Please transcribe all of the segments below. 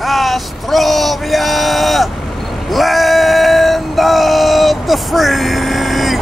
Nostrovia, land of the free,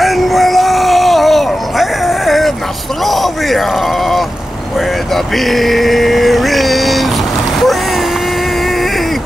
and we'll all have Nostrovia, where the beer is free.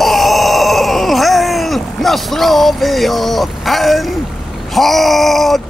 All hail Nostrovia and hard